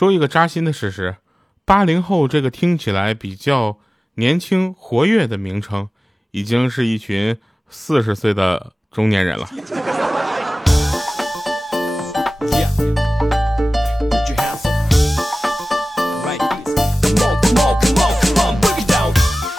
说一个扎心的事实：八零后这个听起来比较年轻活跃的名称，已经是一群四十岁的中年人了。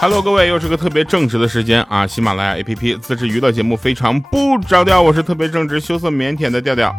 Hello，各位，又是个特别正直的时间啊！喜马拉雅 APP 自制娱乐节目非常不着调，我是特别正直、羞涩腼腆的调调。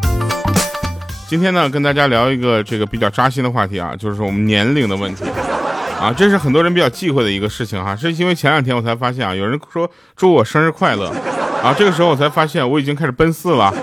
今天呢，跟大家聊一个这个比较扎心的话题啊，就是我们年龄的问题啊，这是很多人比较忌讳的一个事情哈。是因为前两天我才发现啊，有人说祝我生日快乐啊，这个时候我才发现我已经开始奔四了。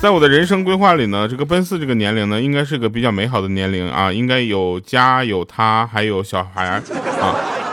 在我的人生规划里呢，这个奔四这个年龄呢，应该是个比较美好的年龄啊，应该有家有他还有小孩啊。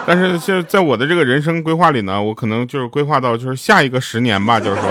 但是现在我的这个人生规划里呢，我可能就是规划到就是下一个十年吧，就是说。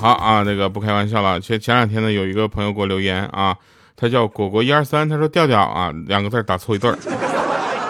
好啊，这个不开玩笑了。前前两天呢，有一个朋友给我留言啊，他叫果果一二三，他说调调啊，两个字打错一对儿。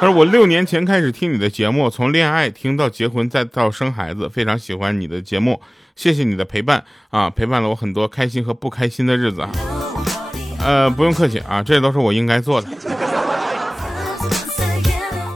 他说我六年前开始听你的节目，从恋爱听到结婚再到生孩子，非常喜欢你的节目。谢谢你的陪伴啊，陪伴了我很多开心和不开心的日子啊。呃，不用客气啊，这都是我应该做的。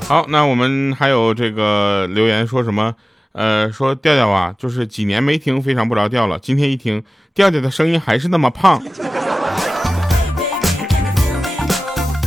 好，那我们还有这个留言说什么？呃，说调调啊，就是几年没听，非常不着调了。今天一听，调调的声音还是那么胖。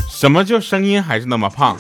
什么叫声音还是那么胖？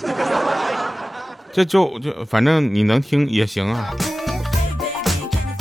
这就就反正你能听也行啊。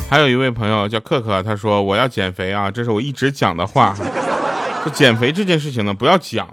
还有一位朋友叫克克，他说我要减肥啊，这是我一直讲的话。说减肥这件事情呢，不要讲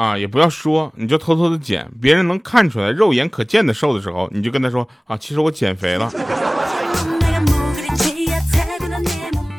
啊，也不要说，你就偷偷的减，别人能看出来，肉眼可见的瘦的时候，你就跟他说啊，其实我减肥了。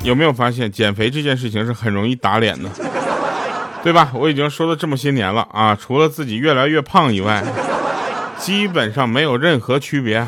有没有发现减肥这件事情是很容易打脸的，对吧？我已经说了这么些年了啊，除了自己越来越胖以外，基本上没有任何区别。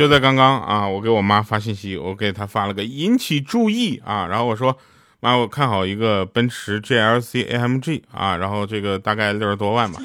就在刚刚啊，我给我妈发信息，我给她发了个引起注意啊，然后我说妈，我看好一个奔驰 GLC AMG 啊，然后这个大概六十多万吧，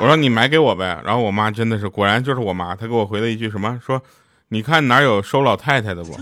我说你买给我呗，然后我妈真的是果然就是我妈，她给我回了一句什么，说你看哪有收老太太的不，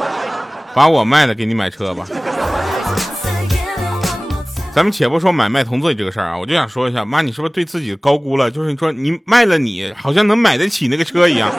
把我卖了给你买车吧。咱们且不说买卖同罪这个事儿啊，我就想说一下，妈，你是不是对自己高估了？就是你说你卖了，你好像能买得起那个车一样。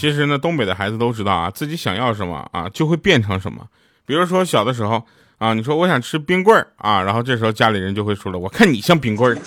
其实呢，东北的孩子都知道啊，自己想要什么啊，就会变成什么。比如说小的时候啊，你说我想吃冰棍儿啊，然后这时候家里人就会说了，我看你像冰棍儿。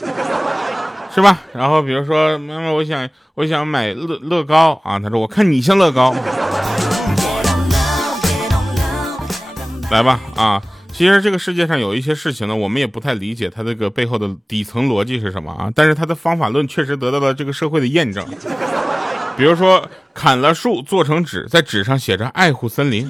是吧？然后比如说，妈妈，我想我想买乐乐高啊。他说，我看你像乐高。来吧啊！其实这个世界上有一些事情呢，我们也不太理解它这个背后的底层逻辑是什么啊。但是它的方法论确实得到了这个社会的验证。比如说，砍了树做成纸，在纸上写着“爱护森林”，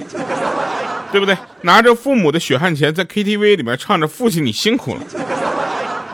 对不对？拿着父母的血汗钱，在 KTV 里面唱着“父亲你辛苦了”。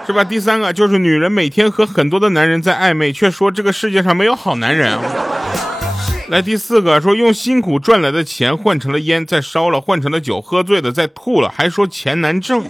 是吧？第三个就是女人每天和很多的男人在暧昧，却说这个世界上没有好男人。来，第四个说用辛苦赚来的钱换成了烟，再烧了；换成了酒，喝醉了再吐了，还说钱难挣。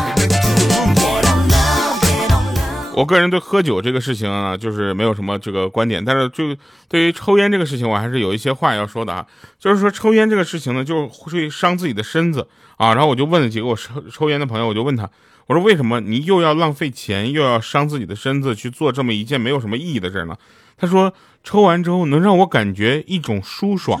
我个人对喝酒这个事情啊，就是没有什么这个观点，但是就对于抽烟这个事情，我还是有一些话要说的啊。就是说抽烟这个事情呢，就会伤自己的身子啊。然后我就问了几个我抽抽烟的朋友，我就问他。我说为什么你又要浪费钱，又要伤自己的身子去做这么一件没有什么意义的事呢？他说抽完之后能让我感觉一种舒爽。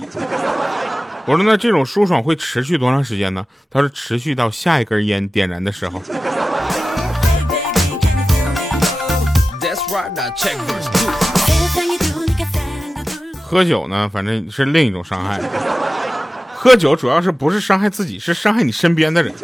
我说那这种舒爽会持续多长时间呢？他说持续到下一根烟点燃的时候。喝酒呢，反正是另一种伤害。喝酒主要是不是伤害自己，是伤害你身边的人。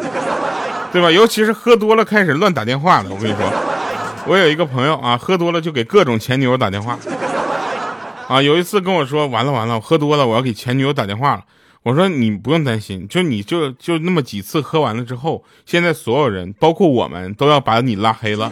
对吧？尤其是喝多了开始乱打电话的，我跟你说，我有一个朋友啊，喝多了就给各种前女友打电话，啊，有一次跟我说，完了完了，我喝多了，我要给前女友打电话了。我说你不用担心，就你就就那么几次喝完了之后，现在所有人，包括我们，都要把你拉黑了。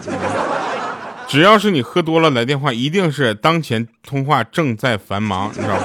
只要是你喝多了来电话一定是当前通话正在繁忙你知道吗？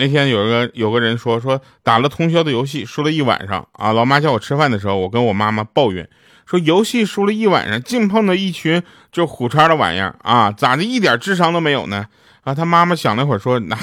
那天有一个有个人说说打了通宵的游戏输了一晚上啊老妈叫我吃饭的时候我跟我妈妈抱怨说游戏输了一晚上净碰到一群就虎叉的玩意儿啊咋的一点智商都没有呢？啊他妈妈想了会儿说那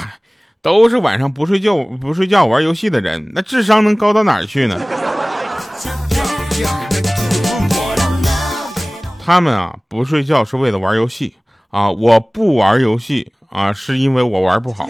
都是晚上不睡觉不睡觉玩游戏的人，那智商能高到哪儿去呢？他们啊不睡觉是为了玩游戏啊，我不玩游戏啊是因为我玩不好。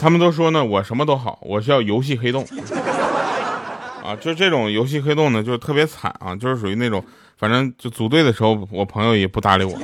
他们都说呢，我什么都好，我叫游戏黑洞，啊，就这种游戏黑洞呢，就特别惨啊，就是属于那种，反正就组队的时候，我朋友也不搭理我，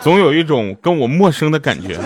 总有一种跟我陌生的感觉。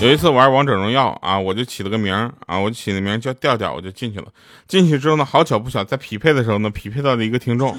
有一次玩王者荣耀啊，我就起了个名啊，我起的名叫调调，我就进去了。进去之后呢，好巧不巧，在匹配的时候呢，匹配到了一个听众。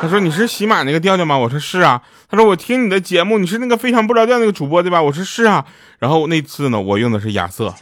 他说：“你是喜马那个调调吗？”我说：“是啊。”他说：“我听你的节目，你是那个非常不着调那个主播对吧？”我说：“是啊。”然后那次呢，我用的是亚瑟，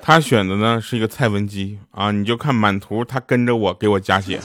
他选的呢是一个蔡文姬啊，你就看满图，他跟着我给我加血，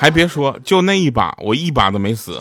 还别说，就那一把，我一把都没死。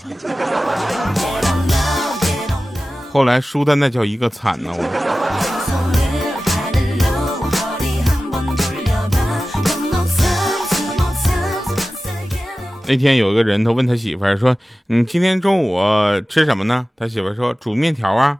后来输的那叫一个惨呢，我。那天有一个人，他问他媳妇儿说：“你今天中午吃什么呢？”他媳妇儿说：“煮面条啊，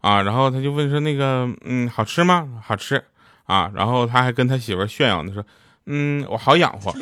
啊。”然后他就问说：“那个，嗯，好吃吗？好吃啊。”然后他还跟他媳妇儿炫耀，他说：“嗯，我好养活，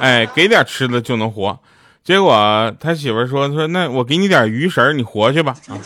哎，给点吃的就能活。”结果他媳妇儿说：“说那我给你点鱼食你活去吧。”啊。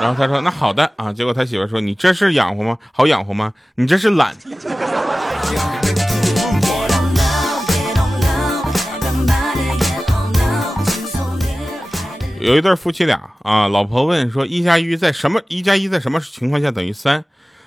然后他说：“那好的啊。”结果他媳妇说：“你这是养活吗？好养活吗？你这是懒。”有一对夫妻俩啊，老婆问说：“一加一在什么？一加一在什么情况下等于三？”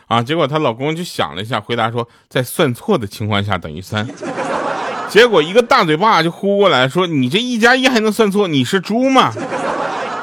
啊，结果她老公就想了一下，回答说：“在算错的情况下等于三。”结果一个大嘴巴就呼过来说：“你这一加一还能算错？你是猪吗？”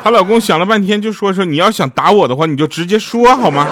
她老公想了半天就说：“说你要想打我的话，你就直接说好吗？”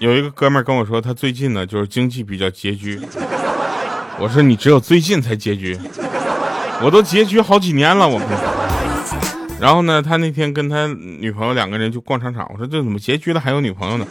有一个哥们跟我说，他最近呢就是经济比较拮据。我说你只有最近才拮据，我都拮据好几年了。我，然后呢，他那天跟他女朋友两个人就逛商场。我说这怎么拮据了还有女朋友呢？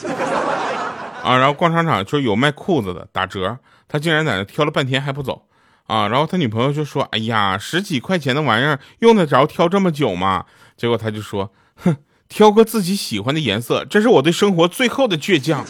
啊，然后逛商场就有卖裤子的打折，他竟然在那挑了半天还不走。啊，然后他女朋友就说：“哎呀，十几块钱的玩意儿用得着挑这么久吗？”结果他就说：“哼。”挑个自己喜欢的颜色，这是我对生活最后的倔强。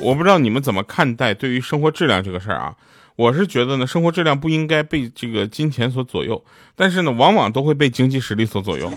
我不知道你们怎么看待对于生活质量这个事儿啊？我是觉得呢，生活质量不应该被这个金钱所左右，但是呢，往往都会被经济实力所左右，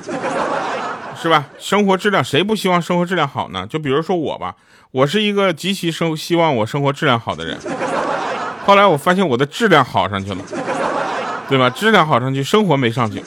是吧？生活质量谁不希望生活质量好呢？就比如说我吧，我是一个极其生希望我生活质量好的人，后来我发现我的质量好上去了。对吧？质量好上去，生活没上去。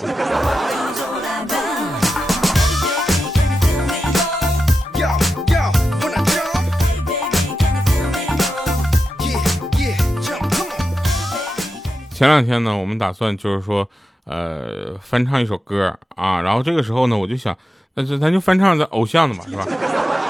前两天呢，我们打算就是说，呃，翻唱一首歌啊。然后这个时候呢，我就想，那就咱就翻唱咱偶像的嘛，是吧？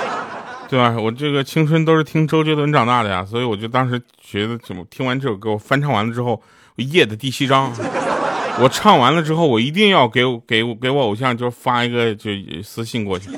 对吧？我这个青春都是听周杰伦长大的呀，所以我就当时觉得，怎么听完这首歌，我翻唱完了之后。我夜的第七章，我唱完了之后，我一定要给我给给我偶像就发一个就私信过去，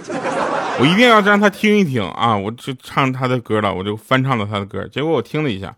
我一定要让他听一听啊！我就唱他的歌了，我就翻唱了他的歌。结果我听了一下，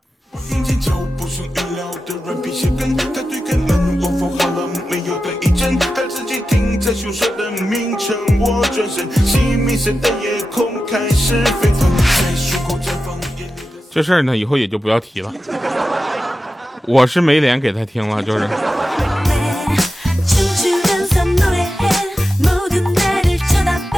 这事儿呢，以后也就不要提了。我是没脸给他听了，就是。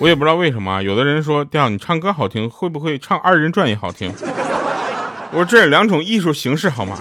我也不知道为什么，有的人说调你唱歌好听，会不会唱二人转也好听？我说这两种艺术形式好吗？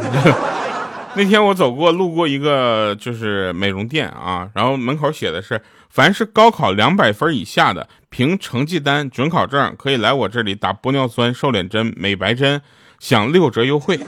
那天我走过路过一个就是美容店啊，然后门口写的是，凡是高考两百分以下的，凭成绩单、准考证可以来我这里打玻尿酸、瘦脸针、美白针，享六折优惠。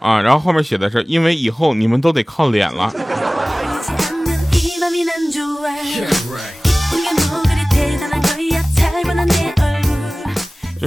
啊，然后后面写的是，因为以后你们都得靠脸了。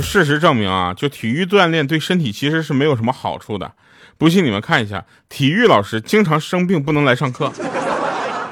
事实证明啊，就体育锻炼对身体其实是没有什么好处的。不信你们看一下，体育老师经常生病不能来上课，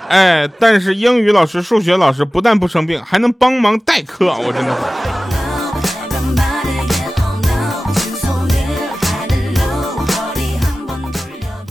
哎，但是英语老师、数学老师不但不生病，还能帮忙代课，我真的。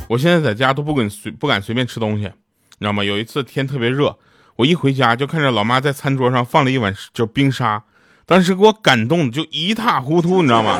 我现在在家都不敢随不敢随便吃东西，你知道吗？有一次天特别热，我一回家就看着老妈在餐桌上放了一碗就冰沙。当时给我感动的就一塌糊涂，你知道吗？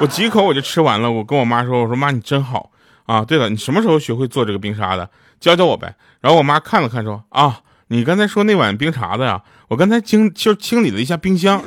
我几口我就吃完了。我跟我妈说：“我说妈，你真好啊！对了，你什么时候学会做这个冰沙的？教教我呗。”然后我妈看了看说：“啊，你刚才说那碗冰碴子呀？我刚才清就清理了一下冰箱。”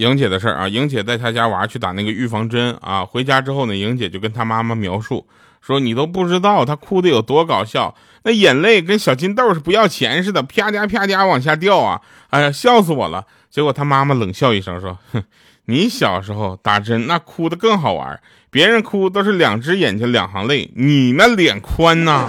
莹姐的事儿啊，莹姐带她家娃去打那个预防针啊，回家之后呢，莹姐就跟她妈妈描述说：“你都不知道她哭的有多搞笑，那眼泪跟小金豆是不要钱似的，啪嗒啪嗒往下掉啊！哎呀，笑死我了。”结果她妈妈冷笑一声说：“哼，你小时候打针那哭的更好玩，别人哭都是两只眼睛两行泪，你那脸宽呐，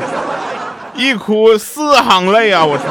一哭四行泪啊！我操！”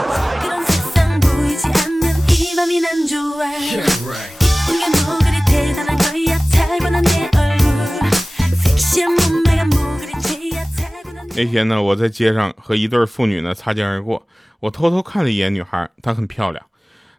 那天呢，我在街上和一对父女呢擦肩而过，我偷偷看了一眼女孩，她很漂亮，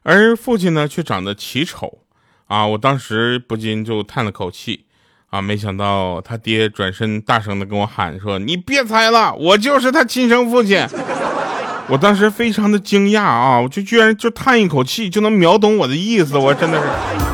而父亲呢却长得奇丑，啊，我当时不禁就叹了口气，啊，没想到他爹转身大声的跟我喊说：“你别猜了，我就是他亲生父亲。”我当时非常的惊讶啊，我就居然就叹一口气就能秒懂我的意思，我真的是。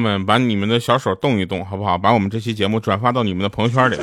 朋友们，把你们的小手动一动，好不好？把我们这期节目转发到你们的朋友圈里。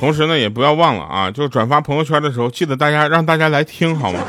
同时呢，也不要忘了啊，就转发朋友圈的时候，记得大家让大家来听，好吗？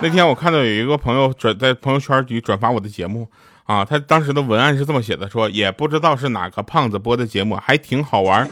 那天我看到有一个朋友转在朋友圈里转发我的节目啊，他当时的文案是这么写的：说也不知道是哪个胖子播的节目，还挺好玩。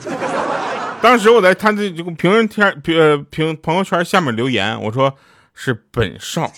当时我在他的这个评论天评评朋友圈下面留言，我说是本少。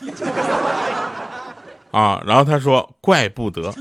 啊，然后他说怪不得。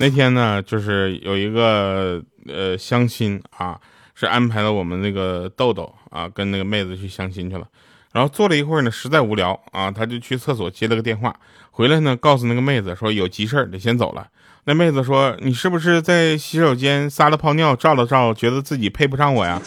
那天呢，就是有一个呃相亲啊，是安排了我们那个豆豆啊跟那个妹子去相亲去了。然后坐了一会儿呢，实在无聊啊，他就去厕所接了个电话，回来呢告诉那个妹子说有急事得先走了。那妹子说你是不是在洗手间撒了泡尿照了照，觉得自己配不上我呀？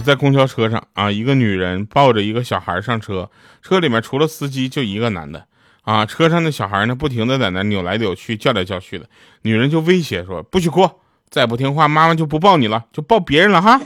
在公交车上啊，一个女人抱着一个小孩上车，车里面除了司机就一个男的啊。车上的小孩呢，不停的在那扭来扭去，叫来叫去的。女人就威胁说：“不许哭，再不听话，妈妈就不抱你了，就抱别人了哈。”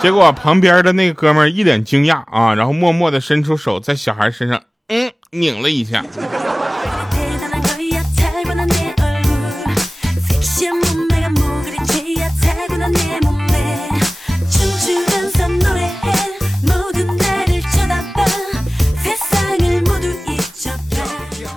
结果旁边的那个哥们一脸惊讶啊，然后默默的伸出手在小孩身上嗯拧了一下。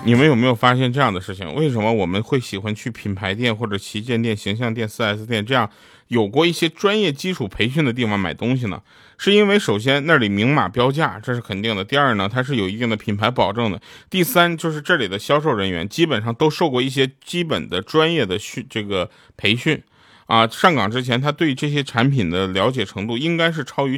你们有没有发现这样的事情？为什么我们会喜欢去品牌店或者旗舰店、形象店、4S 店这样有过一些专业基础培训的地方买东西呢？是因为首先那里明码标价，这是肯定的；第二呢，它是有一定的品牌保证的；第三就是这里的销售人员基本上都受过一些基本的专业的训这个培训啊。上岗之前，他对这些产品的了解程度应该是超于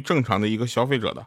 正常的一个消费者的。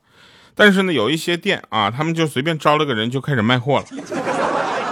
但是呢，有一些店啊，他们就随便招了个人就开始卖货了。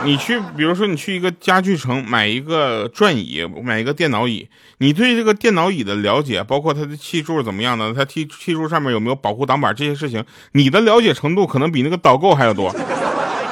你去，比如说你去一个家具城买一个转椅，买一个电脑椅，你对这个电脑椅的了解，包括它的气柱怎么样的，它气气柱上面有没有保护挡板这些事情，你的了解程度可能比那个导购还要多。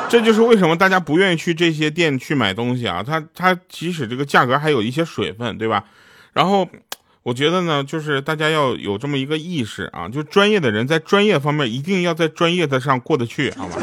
这就是为什么大家不愿意去这些店去买东西啊，它它即使这个价格还有一些水分，对吧？然后我觉得呢，就是大家要有这么一个意识啊，就专业的人在专业方面一定要在专业的上过得去，好吗？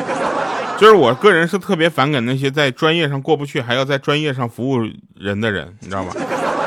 就是我个人是特别反感那些在专业上过不去，还要在专业上服务人的人，你知道吗？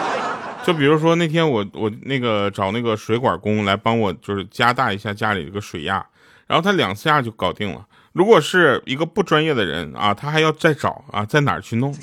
就比如说那天我我那个找那个水管工来帮我，就是加大一下家里这个水压，然后他两下就搞定了。如果是一个不专业的人啊，他还要再找啊，在哪儿去弄？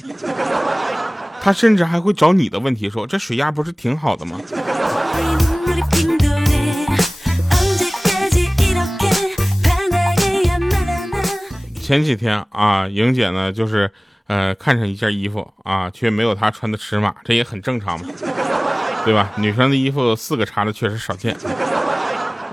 他甚至还会找你的问题，说这水压不是挺好的吗？前几天啊，莹姐呢就是，呃，看上一件衣服啊，却没有她穿的尺码，这也很正常嘛，对吧？女生的衣服四个叉的确实少见。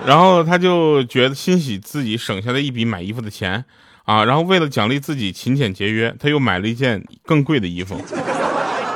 然后她就觉得欣喜自己省下了一笔买衣服的钱啊，然后为了奖励自己勤俭节约，她又买了一件更贵的衣服。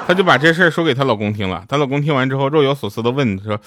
她就把这事儿说给她老公听了，她老公听完之后若有所思的问说：“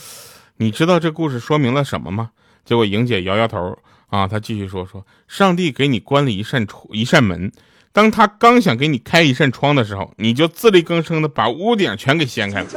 你知道这故事说明了什么吗？”结果莹姐摇摇头。啊，他继续说说，上帝给你关了一扇窗一扇门，当他刚想给你开一扇窗的时候，你就自力更生的把屋顶全给掀开了。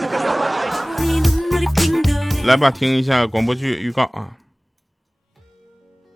来吧，听一下广播剧预告啊。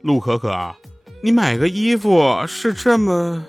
陆可可啊，你买个衣服是这么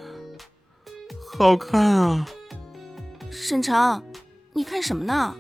好看啊？沈城，你看什么呢？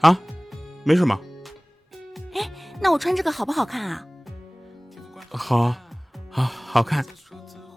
啊，没什么。哎，那我穿这个好不好看啊？好，好好看。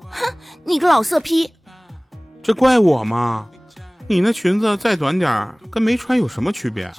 哼，你个老色批！这怪我吗？你那裙子再短点跟没穿有什么区别？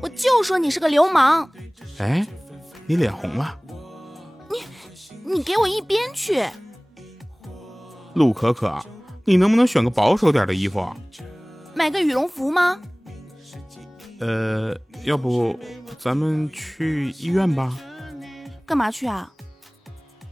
我就说你是个流氓！哎，你脸红了。你，你给我一边去！陆可可，你能不能选个保守点的衣服？买个羽绒服吗？呃，要不咱们去医院吧？干嘛去啊？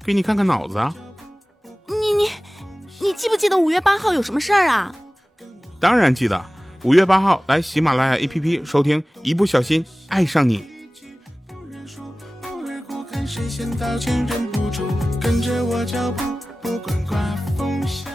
给你看看脑子啊！你你你记不记得五月八号有什么事儿啊？当然记得，五月八号来喜马拉雅 APP 收听《一不小心爱上你》。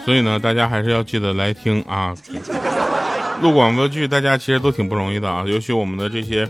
所以呢，大家还是要记得来听啊！录广播剧，大家其实都挺不容易的啊，尤其我们的这些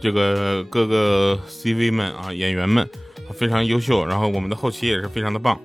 这个各个 CV 们啊，演员们。非常优秀，然后我们的后期也是非常的棒，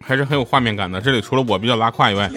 还是很有画面感的。这里除了我比较拉胯以外，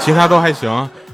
其他都还行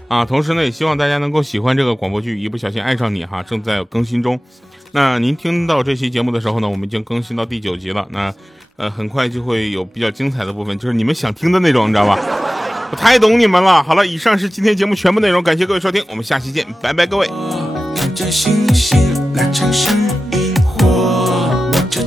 啊。同时呢，也希望大家能够喜欢这个广播剧《一不小心爱上你》哈，正在更新中。那您听到这期节目的时候呢，我们已经更新到第九集了。那呃，很快就会有比较精彩的部分，就是你们想听的那种，你知道吧？我太懂你们了。好了，以上是今天节目全部内容，感谢各位收听，我们下期见，拜拜，各位。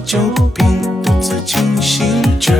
酒瓶独自清醒着，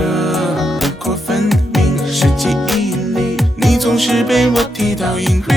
不过分明是记忆里，你总是被我踢到银。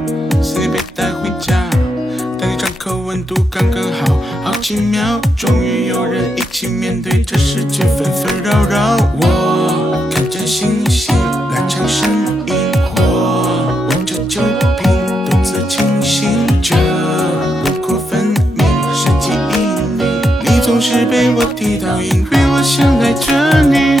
我提到，因为我想爱着你。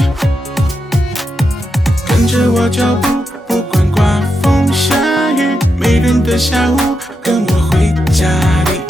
跟着我脚步，不管刮风下雨，没人的下午，跟我回家里。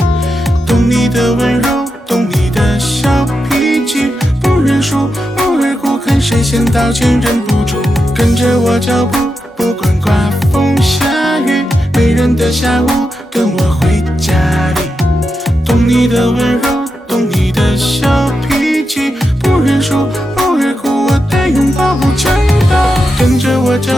懂你的温柔，懂你的小脾气，不认输，偶尔哭，看谁先道歉，忍不住。跟着我脚步，不管刮风下雨，没人的下午，跟我回家里。懂你的温柔，